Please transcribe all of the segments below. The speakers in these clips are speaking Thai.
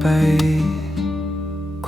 ไป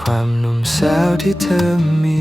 ความหนุ่มสาวที่เธอมี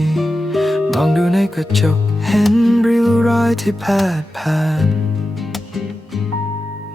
มองดูในกระจกเห็นริ้วรอยที่พาดผ่าน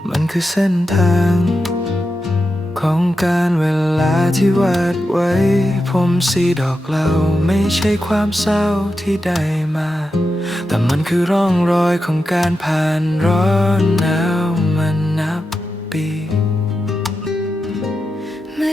มันคือเส้นทาง ของการเวลาที่วาดไว้ ผมสีดอกเหลาไม่ใช่ความเศร้าที่ได้มา แต่มันคือร่องรอยของการผ่านร้อนหนาวมันนับปี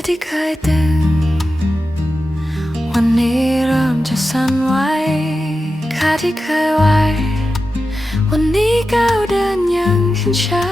ที่เคยตึง วันนี้เริ่มจะสั่นไหวขาที่เคยไหววันนี้ก้าวเดินย่างช้าชา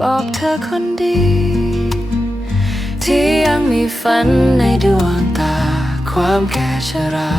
บอกเธอคนดี ที่ยังมีฝันในดวงตา ความแก่ชรา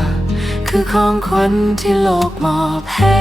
คือของขวัญที่โลกมอบให้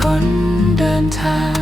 คนเดินทาง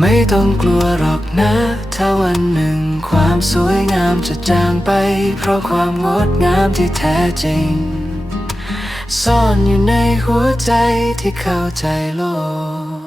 ไม่ต้องกลัวหรอกนะ ถ้าวันหนึ่งความสวยงามจะจางไป เพราะความงดงามที่แท้จริง ซ่อนอยู่ในหัวใจที่เข้าใจโลก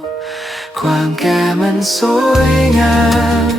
ความแก่มันสวยงาม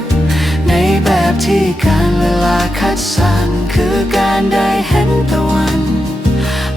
ในแบบที่การเวลาคัดสรรคือการได้เห็นตะวัน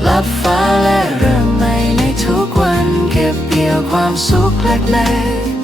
ลับฟ้าและเริ่มใหม่ในทุกวัน เก็บเกี่ยวความสุขเล็กๆ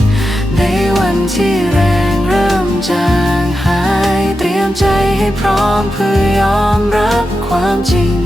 ในวันที่แรงเริ่มจางหายเตรียมใจให้พร้อมเพื่อยอมรับความจริง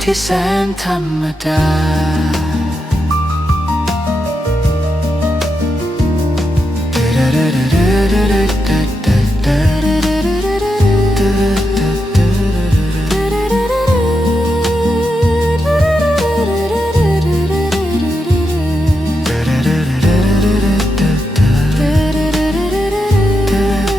ที่แสนธรรมดา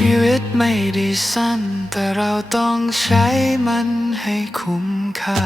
ชีวิตไม่ได้สั้น แต่เราต้องใช้มันให้คุ้มค่า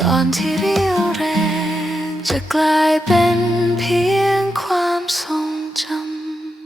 ก่อนที่เรียวแรง จะกลายเป็นเพียงความทรงจ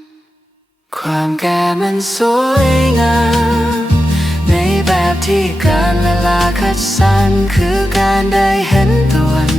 ำ ความแก่มันสวยงาม ในแบบที่การเวลาคัดสรรคือการได้เห็นตะวัน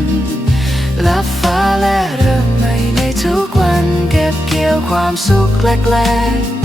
ลับฟ้าและเริ่มใหม่ในทุกวัน เก็บเกี่ยวความสุขเล็กๆ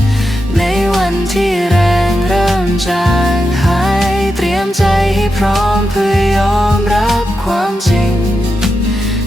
ในวันที่แรงเริ่มจางหายเตรียมใจให้พร้อมเพื่อยอมรับความจริง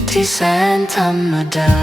ที่แสนธรรมดา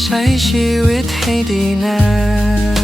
ใช้ชีวิตให้ดีนะ